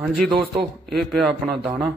ਹਾਂਜੀ ਦੋਸਤੋ, ਇਹ ਪਿਆ ਆਪਣਾ ਦਾਣਾ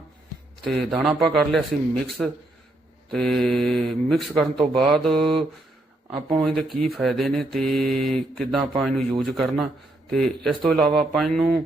ਤੇ ਦਾਣਾ ਆਪਾਂ ਕਰ ਲਿਆ ਸੀ ਮਿਕਸ ਤੇ ਮਿਕਸ ਕਰਨ ਤੋਂ ਬਾਅਦ ਆਪਾਂ ਨੂੰ ਇਹਦੇ ਕੀ ਫਾਇਦੇ ਨੇ ਤੇ ਕਿੱਦਾਂ ਆਪਾਂ ਇਹਨੂੰ ਯੂਜ਼ ਕਰਨਾ ਤੇ ਇਸ ਤੋਂ ਇਲਾਵਾ ਆਪਾਂ ਇਹਨੂੰ,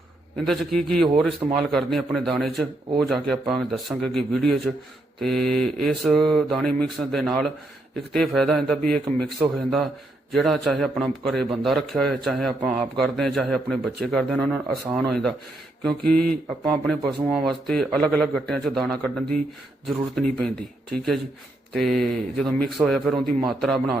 ਇਹਦੇ ਚ ਕੀ ਕੀ ਹੋਰ ਇਸਤੇਮਾਲ ਕਰਦੇ ਹਾਂ ਆਪਣੇ ਦਾਣੇ ਚ, ਉਹ ਜਾ ਕੇ ਆਪਾਂ ਦੱਸਾਂਗੇ ਕਿ ਵੀਡੀਓ ਚ ਤੇ ਇਸ ਦਾਣੇ ਮਿਕਸ ਦੇ ਨਾਲ ਇੱਕ ਤੇ ਇਹ ਫਾਇਦਾ ਹੁੰਦਾ ਵੀ ਇੱਕ ਮਿਕਸ ਹੋ ਜਾਂਦਾ ਜਿਹੜਾ ਚਾਹੇ ਆਪਣਾ ਘਰੇ ਬੰਦਾ ਰੱਖਿਆ ਹੋਇਆ, ਚਾਹੇ ਆਪਾਂ ਆਪ ਕਰਦੇ ਹਾਂ, ਚਾਹੇ ਆਪਣੇ ਬੱਚੇ ਕਰਦੇ ਹਨ ਉਹਨਾਂ ਨੂੰ ਆਸਾਨ ਹੋ ਜਾਂਦਾ। ਕਿਉਂਕਿ ਆਪਾਂ ਆਪਣੇ ਪਸ਼ੂਆਂ ਵਾਸਤੇ ਅਲੱਗ-ਅਲੱਗ ਗੱਟਿਆਂ 'ਚ ਦਾਣਾ ਕੱਢਣ ਦੀ ਜ਼ਰੂਰਤ ਨਹੀਂ ਪੈਂਦੀ। ਠੀਕ ਹੈ ਜੀ? ਤੇ ਜਦੋਂ ਮਿਕਸ ਹੋਇਆ, ਫਿਰ ਉਹਦੀ ਮਾਤਰਾ ਬਣਾ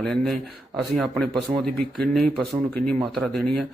ਲੈਂਦੇ ਅਸੀਂ ਆਪਣੇ ਪਸ਼ੂਆਂ ਦੀ ਵੀ ਕਿੰਨੀ ਪਸ਼ੂ ਨੂੰ ਕਿੰਨੀ ਮਾਤਰਾ ਦੇਣੀ ਹੈ,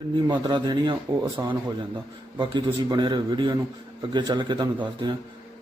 ਕਿੰਨੀ ਮਾਤਰਾ ਦੇਣੀ ਆ, ਉਹ ਆਸਾਨ ਹੋ ਜਾਂਦਾ। ਬਾਕੀ ਤੁਸੀਂ ਬਣੇ ਰਹੋ ਵੀਡੀਓ ਨੂੰ। ਅੱਗੇ ਚੱਲ ਕੇ ਤੁਹਾਨੂੰ ਦੱਸਦੇ ਹਾਂ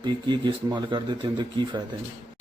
ਵੀ ਕੀ ਕੀ ਇਸਤੇਮਾਲ ਕਰਦੇ ਤੇ ਉਹਦੇ ਕੀ ਫਾਇਦੇ ਨੇ।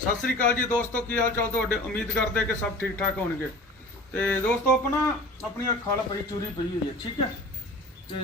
ਸਤਿ ਸ੍ਰੀ ਅਕਾਲ ਜੀ ਦੋਸਤੋ, ਕੀ ਹਾਲ ਚਾਲ ਤੁਹਾਡੇ? ਉਮੀਦ ਕਰਦੇ ਕਿ ਸਭ ਠੀਕ ਠਾਕ ਹੋਣਗੇ। ਤੇ ਦੋਸਤੋ ਆਪਣਾ ਆਪਣੀ ਖਲ ਪਈ ਚੂਰੀ ਪਈ ਹੋਈ ਹੈ, ਠੀਕ ਹੈ? ਤੇ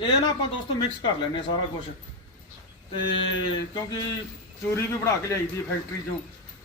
ਇਹ ਨਾ ਆਪਾਂ ਦੋਸਤੋ ਮਿਕਸ ਕਰ ਲੈਣੇ ਸਾਰਾ ਕੁਝ ਤੇ ਕਿਉਂਕਿ ਚੂਰੀ ਵੀ ਬਣਾ ਕੇ ਲਿਆਈ ਦੀ ਫੈਕਟਰੀ ਚੋਂ।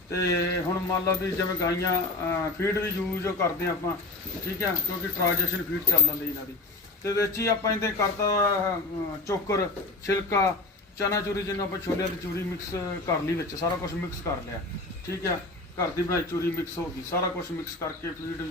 ਤੇ ਹੁਣ ਮੰਨ ਲਓ ਵੀ ਜਿਵੇਂ ਗਾਈਆਂ ਫੀਡ ਵੀ ਯੂਜ਼ ਕਰਦੇ ਹਾਂ ਆਪਾਂ, ਠੀਕ ਹੈ? ਕਿਉਂਕਿ ਟ੍ਰਾਂਜੈਕਸ਼ਨ ਫੀਡ ਚੱਲ ਜਾਂਦੀ ਇਹਨਾਂ ਦੀ। ਤੇ ਵਿੱਚ ਹੀ ਆਪਾਂ ਇਹਦੇ ਕਰਤਾ ਚੋਕਰ, ਛਿਲਕਾ ਚਨਾ ਚੂਰੀ ਜਿਹਨੂੰ ਆਪਾਂ ਛੋਲਿਆਂ ਦੀ ਚੂਰੀ ਮਿਕਸ ਕਰ ਲਈ ਵਿੱਚ, ਸਾਰਾ ਕੁਝ ਮਿਕਸ ਕਰ ਲਿਆ। ਠੀਕ ਹੈ? ਘਰ ਦੀ ਬਣਾਈ ਚੂਰੀ ਮਿਕਸ ਹੋ ਗਈ। ਸਾਰਾ ਕੁਝ ਮਿਕਸ ਕਰਕੇ ਫੀਡ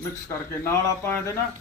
ਮਿਕਸ ਕਰਕੇ। ਨਾਲ ਆਪਾਂ ਇਹਦੇ ਨਾ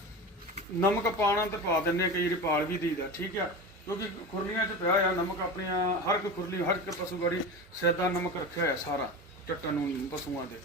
ਨਮਕ ਪਾਣਾ ਤੇ ਪਾ ਦਿੰਨੇ ਆ ਕਈ ਵਾਰੀ ਪਾਲ ਵੀ ਦੀਦਾ ਠੀਕ ਆ ਕਿਉਂਕਿ ਖੁਰਲੀਆਂ 'ਚ ਪਿਆ ਹੋਇਆ ਨਮਕ, ਆਪਣੀਆਂ ਹਰ ਇੱਕ ਖੁਰਲੀ, ਹਰ ਇੱਕ ਪਸ਼ੂ ਗੜੀ ਸੈਦਾ ਨਮਕ ਰੱਖਿਆ ਹੋਇਆ ਸਾਰਾ ਚੱਟਣ ਨੂੰ ਪਸ਼ੂਆਂ ਦੇ।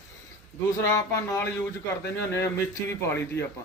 ਦੂਸਰਾ ਆਪਾਂ ਨਾਲ ਯੂਜ਼ ਕਰਦੇ ਨੇ ਹੁੰਦੇ ਆ ਮੇਥੀ ਵੀ ਪਾ ਲਈ ਦੀ ਆਪਾਂ,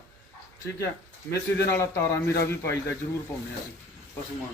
ਠੀਕ ਹੈ? ਮੇਥੀ ਦੇ ਨਾਲ ਤਾਰਾ ਮੀਰਾ ਵੀ ਪਾਈਦਾ ਜ਼ਰੂਰ ਪਾਉਂਦੇ ਆ ਅਸੀਂ। ਪਸ਼ੂਆਂ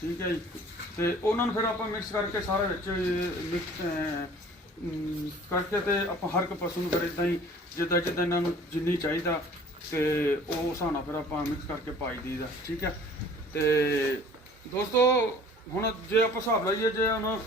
ਠੀਕ ਹੈ ਜੀ। ਤੇ ਉਹਨਾਂ ਨੂੰ ਫਿਰ ਆਪਾਂ ਮਿਕਸ ਕਰਕੇ ਸਾਰਾ ਵਿੱਚ ਮਿਕਸ ਕਰਕੇ ਤੇ ਆਪਾਂ ਹਰ ਇੱਕ ਪਸ਼ੂ ਨੂੰ ਫਿਰ ਇਦਾਂ ਹੀ ਜਿੱਦਾਂ ਜਿੱਦਾਂ ਇਹਨਾਂ ਨੂੰ ਜਿੰਨੀ ਚਾਹੀਦਾ, ਤੇ ਉਹ ਹਿਸਾਬ ਨਾਲ ਫਿਰ ਆਪਾਂ ਮਿਕਸ ਕਰਕੇ ਪਾਈ ਦਈਦਾ ਠੀਕ ਹੈ। ਤੇ ਦੋਸਤੋ, ਹੁਣ ਜੇ ਆਪਾਂ ਹਿਸਾਬ ਲਾਈਏ, ਜੇ ਹੁਣ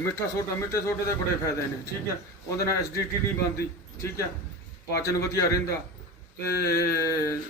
ਮਿੱਠਾ ਸੋਡਾ, ਮਿੱਠੇ ਸੋਡੇ ਦੇ ਬੜੇ ਫਾਇਦੇ ਨੇ। ਠੀਕ ਹੈ। ਉਹਦੇ ਨਾਲ ਐਸਿਡਿਟੀ ਨਹੀਂ ਬਣਦੀ। ਠੀਕ ਹੈ। ਪਾਚਨ ਵਧੀਆ ਰਹਿੰਦਾ। ਤੇ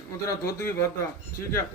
ਉਹਦੇ ਨਾਲ ਦੁੱਧ ਵੀ ਵੱਧਦਾ। ਠੀਕ ਹੈ।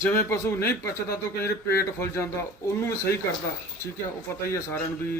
ਜਿਵੇਂ ਪਸ਼ੂ ਨਹੀਂ ਪਚਦਾ ਤਾਂ ਕਈ ਵਾਰੀ ਪੇਟ ਫੁੱਲ ਜਾਂਦਾ, ਉਹਨੂੰ ਵੀ ਸਹੀ ਕਰਦਾ। ਠੀਕ ਹੈ, ਉਹ ਪਤਾ ਹੀ ਹੈ ਸਾਰਿਆਂ ਨੂੰ ਵੀ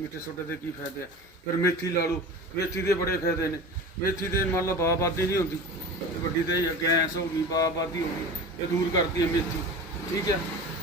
ਮਿੱਠੇ ਸੋਡੇ ਦੇ ਕੀ ਫਾਇਦੇ ਆ। ਫਿਰ ਮੇਥੀ ਲਾ ਲਓ, ਮੇਥੀ ਦੇ ਬੜੇ ਫਾਇਦੇ ਨੇ। ਮੇਥੀ ਦੇ ਮੰਨ ਲਓ ਬਾਬਾਦੀ ਨਹੀਂ ਹੁੰਦੀ। ਤੇ ਵੱਡੀ ਤੇ ਗੈਸ ਹੋ ਗਈ ਬਾਬਾਦੀ ਹੋ ਗਈ, ਇਹ ਦੂਰ ਕਰਦੀ ਹੈ ਮੇਥੀ। ਠੀਕ ਹੈ,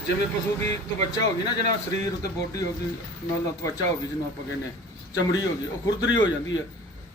ਜਿਵੇਂ ਪਸ਼ੂ ਦੀ ਤਵੱਚਾ ਹੋ ਗਈ ਨਾ, ਜਿਹੜਾ ਸਰੀਰ ਉੱਤੇ ਬੋਡੀ ਹੋ ਗਈ ਨਾਲ ਤਵਚਾ ਹੋ ਗਈ ਜਿਹਨੂੰ ਆਪਾਂ ਕਹਿੰਦੇ ਹਾਂ, ਚਮੜੀ ਹੋ ਗਈ, ਉਹ ਖੁਰਦਰੀ ਹੋ ਜਾਂਦੀ ਹੈ।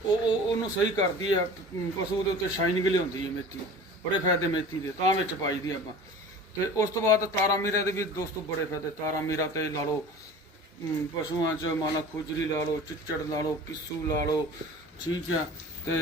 ਉਹ ਉਹ, ਉਹਨੂੰ ਸਹੀ ਕਰਦੀ ਹੈ, ਪਸ਼ੂ ਦੇ ਉੱਤੇ ਸ਼ਾਈਨਿੰਗ ਲਿਆਉਂਦੀ ਹੈ ਮੇਥੀ। ਬੜੇ ਫਾਇਦੇ ਮੇਥੀ ਦੇ, ਤਾਂ ਵਿੱਚ ਪਾਈਦੀ ਆਪਾਂ। ਤੇ ਉਸ ਤੋਂ ਬਾਅਦ ਤਾਰਾ ਮੀਰਾ ਦੇ ਵੀ ਦੋਸਤੋ ਬੜੇ ਫਾਇਦੇ। ਤਾਰਾ ਮੀਰਾ ਤੇ ਲਾ ਲਓ ਪਸ਼ੂਆਂ ਚ ਮਾਲਾ ਖੁਜਰੀ ਲਾ ਲਓ, ਚਿੱਚੜ ਲਾ ਲਓ ਪਿੱਸੂ ਲਾ ਲਓ, ਠੀਕ ਆ। ਤੇ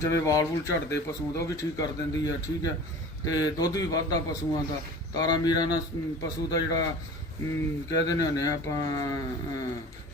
ਜਿਵੇਂ ਵਾਲ ਵੂਲ ਝੜਦੇ ਪਸ਼ੂ ਦਾ, ਉਹ ਵੀ ਠੀਕ ਕਰ ਦਿੰਦੀ ਆ, ਠੀਕ ਆ। ਤੇ ਦੁੱਧ ਵੀ ਵੱਧਦਾ ਪਸ਼ੂਆਂ ਦਾ। ਤਾਰਾ ਮੀਰਾ ਨਾਲ ਪਸ਼ੂ ਦਾ ਜਿਹੜਾ ਕਹਿ ਦਿੰਦੇ ਹੁੰਦੇ ਆ ਆਪਾਂ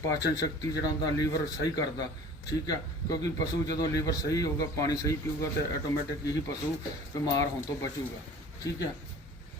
ਪਾਚਨ ਸ਼ਕਤੀ ਜਿਹੜਾ ਹੁੰਦਾ, ਲੀਵਰ ਸਹੀ ਕਰਦਾ, ਠੀਕ ਆ। ਕਿਉਂਕਿ ਪਸ਼ੂ ਜਦੋਂ ਲੀਵਰ ਸਹੀ ਹੋਊਗਾ, ਪਾਣੀ ਸਹੀ ਪੀਊਗਾ ਤੇ ਆਟੋਮੈਟਿਕ ਹੀ ਪਸ਼ੂ ਬਿਮਾਰ ਹੋਣ ਤੋਂ ਬਚੂਗਾ, ਠੀਕ ਆ।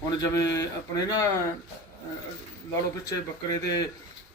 ਹੁਣ ਜਿਵੇਂ ਆਪਣੇ ਨਾ ਅਹ, ਲਾ ਲਓ ਪਿੱਛੇ ਬੱਕਰੇ ਦੇ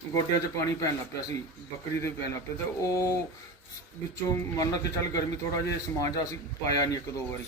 ਗੋਡਿਆਂ 'ਚ ਪਾਣੀ ਪੈਣ ਲੱਗ ਪਿਆ ਸੀ ਬੱਕਰੀ ਦੇ ਪੈਣ ਲੱਗ ਪਿਆ ਤੇ ਉਹ ਵਿੱਚੋਂ ਮੰਨ ਲਾ ਕਿ ਚੱਲ ਗਰਮੀ ਥੋੜਾ ਜਿਹਾ ਸਮਾਨ ਜਿਹਾ ਅਸੀਂ ਪਾਇਆ ਨਹੀਂ ਇੱਕ ਦੋ ਵਾਰੀ।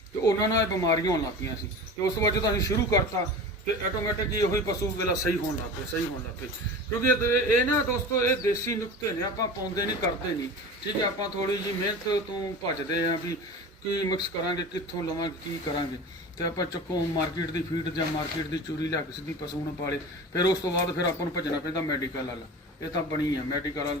ਤੇ ਉਹਨਾਂ ਨਾਲ ਇਹ ਬਿਮਾਰੀਆਂ ਹੋਣ ਲੱਗ ਪਈਆਂ ਸੀ। ਤੇ ਉਸ ਤੋਂ ਬਾਅਦ ਜਦੋਂ ਅਸੀਂ ਸ਼ੁਰੂ ਕਰਤਾ ਤੇ ਆਟੋਮੈਟਿਕ ਹੀ ਉਹੀ ਪਸ਼ੂ ਵੇਲਾ ਸਹੀ ਹੋਣ ਲੱਗ ਪਏ ਸਹੀ ਹੋਣ ਲੱਗ ਪਏ। ਕਿਉਂਕਿ ਇਹ ਇਹ ਨਾ ਦੋਸਤੋ ਇਹ ਦੇਸੀ ਨੁਕਤੇ ਨੇ ਆਪਾਂ ਪਾਉਂਦੇ ਨਹੀਂ ਕਰਦੇ ਨਹੀਂ ਠੀਕ ਹੈ ਆਪਾਂ ਥੋੜੀ ਜੀ ਮਿਹਨਤ ਤੋਂ ਭੱਜਦੇ ਆਂ ਵੀ ਕੀ ਮਿਕਸ ਕਰਾਂਗੇ ਕਿੱਥੋਂ ਲਵਾਂਗੇ ਕੀ ਕਰਾਂਗੇ। ਤੇ ਆਪਾਂ ਚੱਕੋ ਮਾਰਕੀਟ ਦੀ ਫੀਡ ਜਾਂ ਮਾਰਕੀਟ ਦੀ ਚੂਰੀ ਲਿਆ ਕੇ ਸਿੱਧੀ ਪਸ਼ੂ ਨੂੰ ਪਾਲੇ। ਫਿਰ ਉਸ ਤੋਂ ਬਾਅਦ ਫਿਰ ਆਪਾਂ ਨੂੰ ਭੱਜਣਾ ਪੈਂਦਾ ਮੈਡੀਕਲ ਵੱਲ। ਇਹ ਤਾਂ ਬਣੀ ਆ ਮੈਡੀਕਲ ਵਾਲ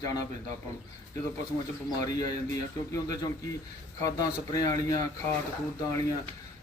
ਜਾਣਾ ਪੈਂਦਾ ਆਪਾਂ ਨੂੰ। ਜਦੋਂ ਪਸ਼ੂਆਂ 'ਚ ਬਿਮਾਰੀ ਆ ਜਾਂਦੀ ਆ, ਕਿਉਂਕਿ ਉਹਦੇ ਚੋਂ ਕੀ ਖਾਦਾਂ, ਸਪਰੇਆਂ ਵਾਲੀਆਂ, ਖਾਦ ਖੂਦਾਂ ਵਾਲੀਆਂ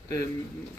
ਤੇ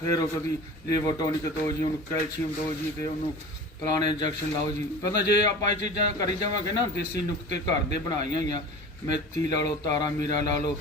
ਫਿਰ ਉਹ ਕਦੀ ਲੀਵਰ ਟੋਨਿਕ ਦੋ ਜੀ, ਉਹਨੂੰ ਕੈਲਸ਼ੀਅਮ ਦੋ ਜੀ ਤੇ ਉਹਨੂੰ ਫਲਾਣੇ ਇੰਜੈਕਸ਼ਨ ਲਾਓ ਜੀ। ਪਤਾ ਜੇ ਆਪਾਂ ਇਹ ਚੀਜ਼ਾਂ ਕਰੀ ਜਾਵਾਂਗੇ ਨਾ, ਦੇਸੀ ਨੁਕਤੇ ਘਰ ਦੇ ਬਣਾਈਆਂ ਹੋਈਆਂ, ਮੇਥੀ ਲਾ ਲਓ ਤਾਰਾ ਮੀਰਾ ਲਾ ਲਓ,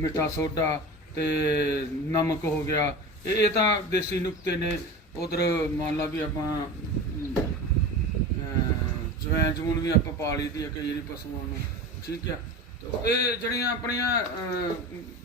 ਮਿੱਠਾ ਸੋਡਾ ਤੇ ਨਮਕ ਹੋ ਗਿਆ ਇਹ ਤਾਂ ਦੇਸੀ ਨੁਕਤੇ ਨੇ। ਉਧਰ ਮੰਨ ਲਾ ਵੀ ਆਪਾਂ ਜਵੈਂ ਜੂਨ ਵੀ ਆਪਾਂ ਪਾ ਲਈਦੀ ਹੈ ਕਈ ਜਿਹੜੀ ਪਸ਼ੂਆਂ ਨੂੰ। ਠੀਕ ਆ? ਇਹ ਜਿਹੜੀਆਂ ਆਪਣੀਆਂ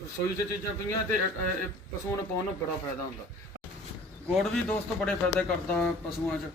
ਰਸੋਈ 'ਚ ਚੀਜ਼ਾਂ ਪਈਆਂ ਤੇ ਪਸ਼ੂਆਂ ਨੂੰ ਪਾਉਣ ਨੂੰ ਬੜਾ ਫਾਇਦਾ ਹੁੰਦਾ। ਗੁੜ ਵੀ ਦੋਸਤੋ ਬੜੇ ਫਾਇਦੇ ਕਰਦਾ ਪਸ਼ੂਆਂ 'ਚ।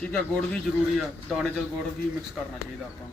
ਠੀਕ ਆ? ਗੁੜ ਵੀ ਜ਼ਰੂਰੀ ਆ। ਦਾਣੇ 'ਚ ਗੁੜ ਵੀ ਮਿਕਸ ਕਰਨਾ ਚਾਹੀਦਾ ਆਪਾਂ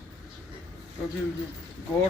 ਕਿਉਂਕਿ ਗੁੜ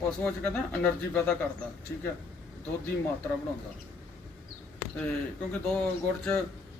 ਪਸ਼ੂਆਂ 'ਚ ਕਹਿੰਦਾ એનર્ਜੀ ਪੈਦਾ ਕਰਦਾ। ਠੀਕ ਆ? ਦੁੱਧ ਦੀ ਮਾਤਰਾ ਵਧਾਉਂਦਾ ਤੇ ਕਿਉਂਕਿ ਦੋ ਗੁੜ ਚ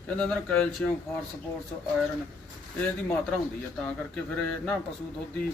ਕਹਿੰਦੇ ਅੰਦਰ ਕੈਲਸ਼ੀਅਮ, ਫਾਸਫੋਰਸ, ਆਇਰਨ ਇਹਦੀ ਮਾਤਰਾ ਹੁੰਦੀ ਹੈ ਤਾਂ ਕਰਕੇ ਫਿਰ ਇਹ ਨਾ ਪਸ਼ੂ ਦੁੱਧ ਦੀ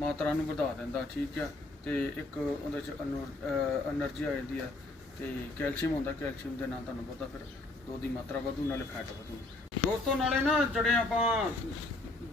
ਮਾਤਰਾ ਨੂੰ ਵਧਾ ਦਿੰਦਾ, ਠੀਕ ਹੈ ਤੇ ਇੱਕ ਉਹਦੇ ਚ એનર્ਜੀ ਆ ਜਾਂਦੀ ਹੈ ਤੇ ਕੈਲਸ਼ੀਅਮ ਹੁੰਦਾ, ਕੈਲਸ਼ੀਅਮ ਦੇ ਨਾਲ ਤੁਹਾਨੂੰ ਪਤਾ ਫਿਰ ਦੁੱਧ ਦੀ ਮਾਤਰਾ ਵਧੂ, ਨਾਲੇ ਫੈਟ ਵਧੂ। ਦੋਸਤੋ, ਨਾਲੇ ਨਾ ਜਿਹੜੇ ਆਪਾਂ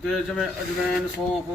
ਦੇ ਜਿਵੇਂ ਅਜਵੈਨ, ਸੌਂਫ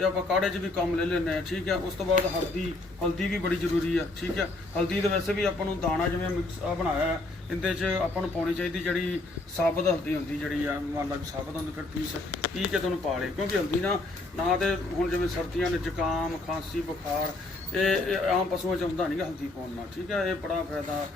ਇਹ ਆਪਾਂ ਕਾੜੇ 'ਚ ਵੀ ਕੰਮ ਲੈ ਲੈਂਦੇ ਆ ਠੀਕ ਹੈ? ਉਸ ਤੋਂ ਬਾਅਦ ਹਲਦੀ ਹਲਦੀ ਵੀ ਬੜੀ ਜ਼ਰੂਰੀ ਆ, ਠੀਕ ਹੈ? ਹਲਦੀ ਦੇ ਵੈਸੇ ਵੀ ਆਪਾਂ ਨੂੰ ਦਾਣਾ ਜਿਵੇਂ ਮਿਕਸ ਆ ਬਣਾਇਆ, ਇਹਦੇ 'ਚ ਆਪਾਂ ਨੂੰ ਪਾਉਣੀ ਚਾਹੀਦੀ ਜਿਹੜੀ ਸਾਬਤ ਹਲਦੀ ਹੁੰਦੀ, ਜਿਹੜੀ ਆ, ਮੰਨ ਲਾ ਵੀ ਸਾਬਤ ਹੁੰਦੀ, ਫਿਰ ਪੀਸ ਪੀ ਕੇ ਤੁਹਾਨੂੰ ਪਾ ਲੇ ਕਿਉਂਕਿ ਹਲਦੀ ਨਾ ਨਾ ਤੇ ਹੁਣ ਜਿਵੇਂ ਸਰਦੀਆਂ ਨੇ ਜ਼ੁਕਾਮ, ਖਾਂਸੀ, ਬੁਖਾਰ, ਇਹ ਇਹ ਆਮ ਪਸ਼ੂਆਂ 'ਚ ਹੁੰਦਾ ਨਹੀਂ ਹਲਦੀ ਪਾਉਣ ਨਾਲ, ਠੀਕ ਹੈ? ਇਹ ਬੜਾ ਫਾਇਦਾ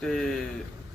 ਤੇ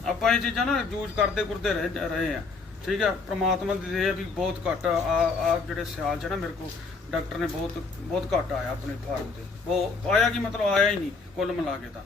ਆਪਾਂ ਇਹ ਚੀਜ਼ਾਂ ਨਾ ਯੂਜ਼ ਕਰਦੇ ਕਰਦੇ ਰਹੇ ਰਹੇ ਆ ਠੀਕ ਹੈ ਪ੍ਰਮਾਤਮਾ ਦੀ ਦੇ ਵੀ ਬਹੁਤ ਘੱਟ ਆ ਆ ਜਿਹੜੇ ਸਿਆਲ ਚ ਨਾ ਮੇਰੇ ਕੋਲ, ਡਾਕਟਰ ਨੇ ਬਹੁਤ ਬਹੁਤ ਘੱਟ ਆਇਆ ਆਪਣੇ ਫਾਰਮ ਤੇ। ਉਹ ਆਇਆ ਕਿ ਮਤਲਬ ਆਇਆ ਹੀ ਨਹੀਂ, ਕੁੱਲ ਮਿਲਾ ਕੇ ਤਾਂ।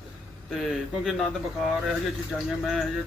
ਤੇ ਕਿਉਂਕਿ ਨੰਦ ਬੁਖਾਰ ਇਹੋ ਜਿਹੀਆਂ ਚੀਜ਼ਾਂ ਆਈਆਂ, ਮੈਂ ਇਹ ਜਿਹੇ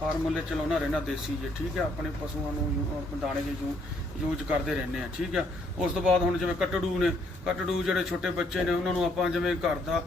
ਫਾਰਮੂਲੇ ਚਲਾਉਣਾ ਰਹਿਣਾ ਦੇਸੀ ਜੇ, ਠੀਕ ਹੈ ਆਪਣੇ ਪਸ਼ੂਆਂ ਨੂੰ ਯੂ- ਦਾਣੇ ਦੇ ਯੂ, ਯੂਜ਼ ਕਰਦੇ ਰਹਿੰਦੇ ਆ, ਠੀਕ ਹੈ ਉਸ ਤੋਂ ਬਾਅਦ ਹੁਣ ਜਿਵੇਂ ਕਟੜੂ ਨੇ, ਕਟੜੂ ਜਿਹੜੇ ਛੋਟੇ ਬੱਚੇ ਨੇ, ਉਹਨਾਂ ਨੂੰ ਆਪਾਂ ਜਿਵੇਂ ਘਰ ਦਾ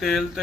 ਤੇਲ ਤੇ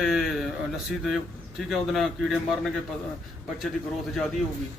ਲੱਸੀ ਦੇ, ਠੀਕ ਹੈ ਉਹਦੇ ਨਾਲ ਕੀੜੇ ਮਰਨਗੇ, ਪ- ਬੱਚੇ ਦੀ ਗਰੋਥ ਜ਼ਿਆਦੀ ਹੋਊਗੀ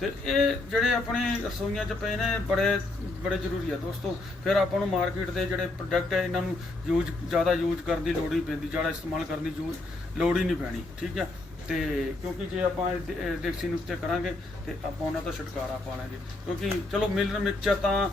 ਤੇ ਇਹ ਜਿਹੜੇ ਆਪਣੇ ਰਸੋਈਆਂ 'ਚ ਪਏ ਨੇ, ਬੜੇ ਬੜੇ ਜ਼ਰੂਰੀ ਆ ਦੋਸਤੋ। ਫਿਰ ਆਪਾਂ ਨੂੰ ਮਾਰਕੀਟ ਦੇ ਜਿਹੜੇ ਪ੍ਰੋਡਕਟ ਹੈ ਇਹਨਾਂ ਨੂੰ ਯੂਜ਼ ਜ਼ਿਆਦਾ ਯੂਜ਼ ਕਰਨ ਦੀ ਲੋੜ ਹੀ ਪੈਂਦੀ, ਜ਼ਿਆਦਾ ਇਸਤੇਮਾਲ ਕਰਨ ਦੀ ਯੂਜ਼ ਲੋੜ ਹੀ ਨਹੀਂ ਪੈਣੀ, ਠੀਕ ਹੈ ਤੇ ਕਿਉਂਕਿ ਜੇ ਆਪਾਂ ਦੇਸੀ ਨੁਕਤੇ ਕਰਾਂਗੇ, ਤੇ ਆਪਾਂ ਉਹਨਾਂ ਤੋਂ ਛੁਟਕਾਰਾ ਪਾ ਲਾਂਗੇ। ਕਿਉਂਕਿ ਚਲੋ ਮਿਲਰ ਮਿਕਸਚਰ ਤਾਂ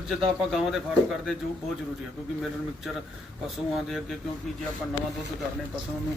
ਜਿੱਦਾਂ ਆਪਾਂ ਗਾਵਾਂ ਦੇ ਫਾਰਮ ਕਰਦੇ, ਜੋ ਬਹੁਤ ਜ਼ਰੂਰੀ ਹੈ ਕਿਉਂਕਿ ਮਿਲਰ ਮਿਕਸਚਰ ਪਸ਼ੂਆਂ ਦੇ ਅੱਗੇ, ਕਿਉਂਕਿ ਜੇ ਆਪਾਂ ਨਵਾਂ ਦੁੱਧ ਕਰਨੇ ਪਸ਼ੂ ਨੂੰ,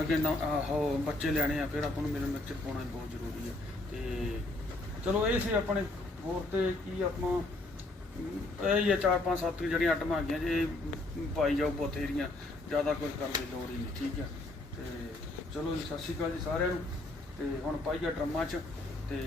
ਅੱਗੇ ਨਾ, ਆਹੋ ਬੱਚੇ ਲੈਣੇ ਆ, ਫਿਰ ਆਪਾਂ ਨੂੰ ਮਿਲਰ ਮਿਕਸਚਰ ਪਾਉਣਾ ਵੀ ਬਹੁਤ ਜ਼ਰੂਰੀ ਹੈ ਤੇ ਚਲੋ ਇਹ ਸੀ ਆਪਣੇ ਹੋਰ ਤੇ ਕੀ ਆਪਾਂ ਅਮ, ਇਹ ਹੀ ਆ ਚਾਰ ਪੰਜ ਸੱਤ ਜਿਹੜੀਆਂ ਆਈਟਮਾਂ ਹੈਗੀਆਂ ਜੇ ਪਾਈ ਜਾਓ ਬਥੇਰੀਆਂ ਜ਼ਿਆਦਾ ਕੁਝ ਕਰਨ ਦੀ ਲੋੜ ਹੀ ਨਹੀਂ ਠੀਕ ਹੈ ਤੇ ਚਲੋ ਜੀ ਸਤਿ ਸ਼੍ਰੀ ਅਕਾਲ ਜੀ ਸਾਰਿਆਂ ਨੂੰ। ਤੇ ਹੁਣ ਪਾਈਆ ਡਰਮਾਂ 'ਚ ਤੇ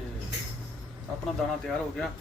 ਆਪਣਾ ਦਾਣਾ ਤਿਆਰ ਹੋ ਗਿਆ।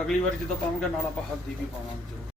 ਅਗਲੀ ਵਾਰੀ ਜਦੋਂ ਪਾਵਾਂਗੇ ਨਾਲ ਆਪਾਂ ਹਲਦੀ ਵੀ ਪਾਵਾਂਗੇ ਜ਼ਰੂਰ।